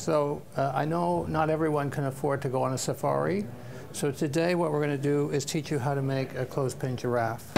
So uh, I know not everyone can afford to go on a safari. So today what we're going to do is teach you how to make a clothespin giraffe.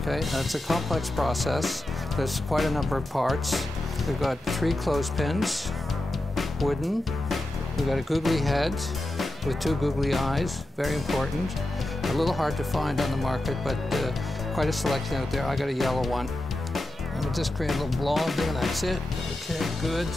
Okay, that's a complex process. There's quite a number of parts. We've got three clothespins, wooden. We've got a googly head with two googly eyes, very important. A little hard to find on the market, but uh, quite a selection out there. I got a yellow one. And we'll just create a little blob there, that's it. Okay, good.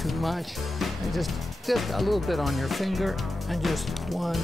Too much. And just, just a little bit on your finger, and just one.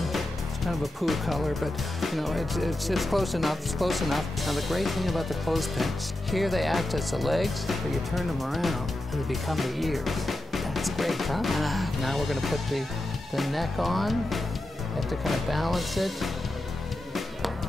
It's kind of a poo color, but you know, it's, it's, it's close enough, it's close enough. Now the great thing about the clothespins, here they act as the legs, but you turn them around and they become the ears. That's great, huh? Ah, now we're gonna put the, the neck on. You have to kind of balance it.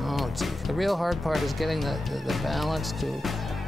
Oh, gee. The real hard part is getting the, the, the balance to,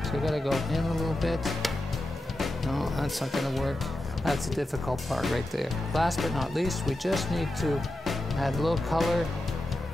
so you gotta go in a little bit. No, that's not gonna work. That's the difficult part right there. Last but not least, we just need to add a little color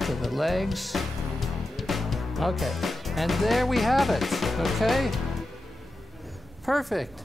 to the legs. Okay, and there we have it, okay? Perfect.